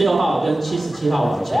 六号跟七十七号往前。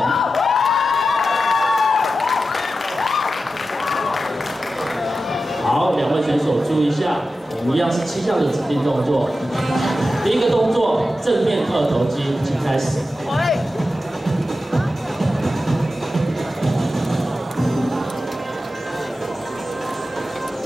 好，两位选手注意一下，我们一样是七项的指定动作。第一个动作，正面二头肌，请开始。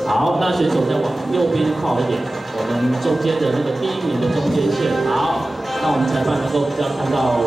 好，那选手再往右边靠一点，我们中间的那个第一名的中间线。好，我们裁判能够比较看到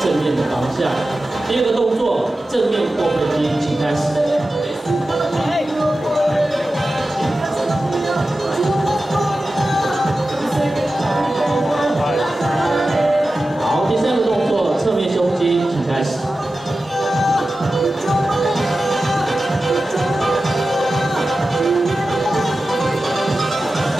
正面的方向。第二个动作，正面过飞机，请开始。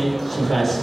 面三头肌，请开始。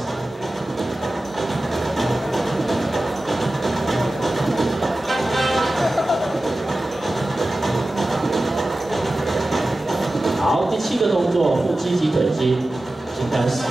好，第七个动作，腹肌及腿肌，请开始。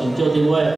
请就定位。